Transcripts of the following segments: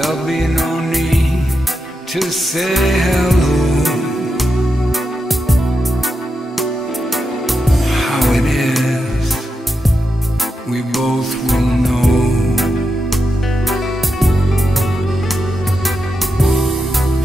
There'll be no need to say hello. How it is, we both will know.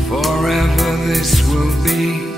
Forever this will be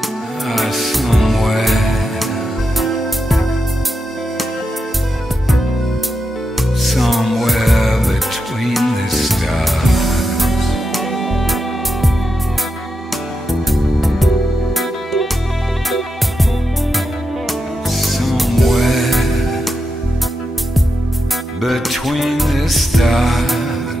between the stars.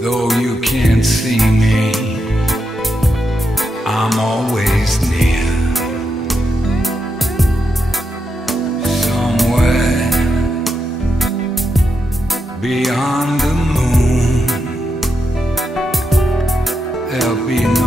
Though you can't see me, I'm always near. Somewhere beyond the moon, there'll be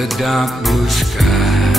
the dark blue sky.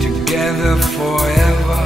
Together forever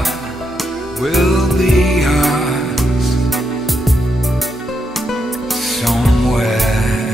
will be ours somewhere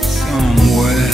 somewhere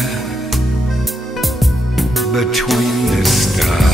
between the stars.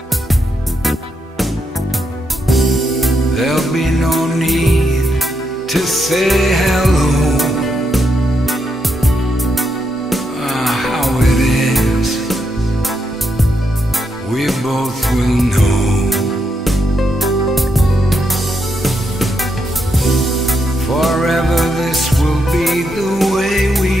Forever, this will be the way we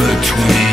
between